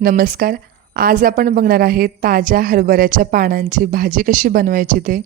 नमस्कार. आज आपण बघणार आहे ताज्या हरभऱ्याच्या पानांची भाजी कशी बनवायची ते.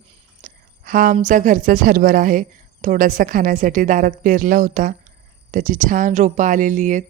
हा आमचा घरचाच हरभरा आहे. थोडासा खाण्यासाठी दारात पेरला होता. त्याची छान रोपं आलेली आहेत.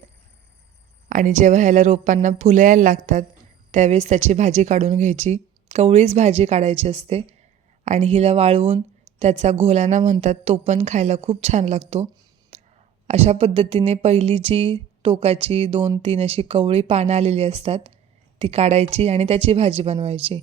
आणि जेव्हा ह्याला रोपांना फुलं यायला लागतात त्यावेळेस त्याची भाजी काढून घ्यायची. कवळीच भाजी काढायची असते. आणि हिला वाळवून त्याचा घोलाना म्हणतात तो पण खायला खूप छान लागतो. अशा पद्धतीने पहिली जी टोकाची दोन तीन अशी कवळी पानं आलेली असतात. ती काढायची आणि त्याची भाजी बनवायची.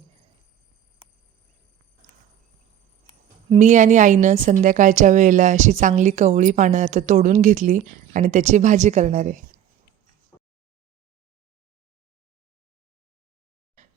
मी आणि आईनं संध्याकाळच्या वेळेला अशी चांगली कवळी पानं आता तोडून घेतली आणि त्याची भाजी करणार आहे.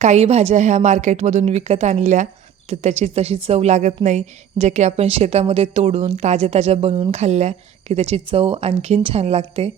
काही भाज्या ह्या मार्केटमधून विकत आणल्या तर त्याची तशी चव लागत नाही जे की आपण शेतामध्ये तोडून ताज्या ताज्या बनवून खाल्ल्या की त्याची चव आणखीन छान लागते.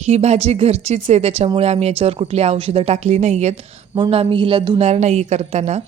ही भाजी घरचीच आहे त्याच्यामुळे आम्ही याच्यावर कुठली औषधं टाकली नाही आहेत म्हणून आम्ही हिला धुणार नाही करताना.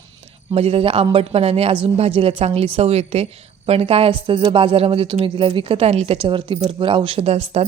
म्हणजे त्याच्या आंबटपणाने अजून भाजीला चांगली चव येते. पण काय असतं जर बाजारामध्ये तुम्ही तिला विकत आणली त्याच्यावरती भरपूर औषधं असतात.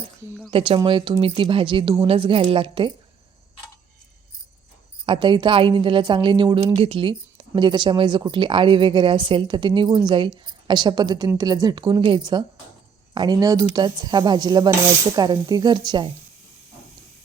त्याच्यामुळे तुम्ही ती भाजी धुवूनच घ्यायला लागते. आता इथं आईने त्याला चांगली निवडून घेतली. म्हणजे त्याच्यामुळे जर कुठली आळी वगैरे असेल तर ती निघून जाईल. अशा पद्धतीने तिला झटकून घ्यायचं. आणि न धुताच ह्या भाजीला बनवायचं कारण ती घरची आहे.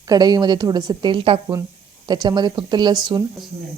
कढईमध्ये थोडंसं तेल टाकून त्याच्यामध्ये फक्त लसूण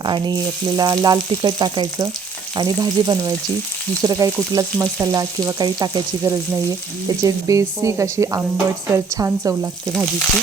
आणि आपल्याला लाल तिखट टाकायचं आणि भाजी बनवायची. दुसरं काही कुठलाच मसाला किंवा काही टाकायची गरज नाही आहे त्याची एक बेसिक अशी आंबटसर छान चव लागते भाजीची.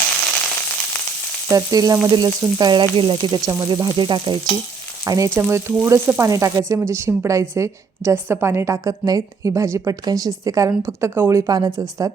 तर तेलामध्ये लसूण तळला गेला की त्याच्यामध्ये भाजी टाकायची आणि याच्यामध्ये थोडंसं पाणी टाकायचं म्हणजे शिंपडायचे जास्त पाणी टाकत नाहीत. ही भाजी पटकन शिजते कारण फक्त कवळी पानच असतात.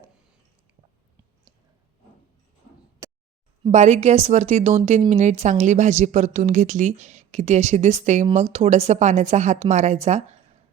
बारीक गॅसवरती दोन तीन मिनिट चांगली भाजी परतून घेतली की ती अशी दिसते. मग थोडंसं पाण्याचा हात मारायचा.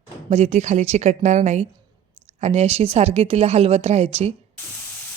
म्हणजे ती खाली चिकटणार नाही. आणि अशी सारखी तिला हलवत राहायची.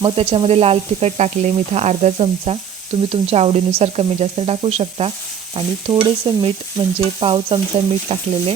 मग त्याच्यामध्ये लाल तिखट टाकले मिठा अर्धा चमचा. तुम्ही तुमच्या आवडीनुसार कमी जास्त टाकू शकता. आणि थोडंसं मीठ म्हणजे पाव चमचा मीठ टाकलेले.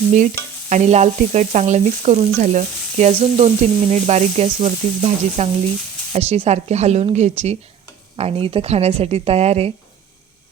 मीठ आणि लाल तिखट चांगलं मिक्स करून झालं की अजून दोन तीन मिनिट बारीक गॅसवरतीच भाजी चांगली अशी सारखी हलवून घ्यायची आणि इथं खाण्यासाठी तयार आहे.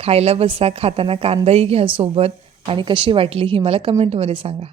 खायला बसा खाताना कांदाही घ्या सोबत. आणि कशी वाटली ही मला कमेंटमध्ये सांगा.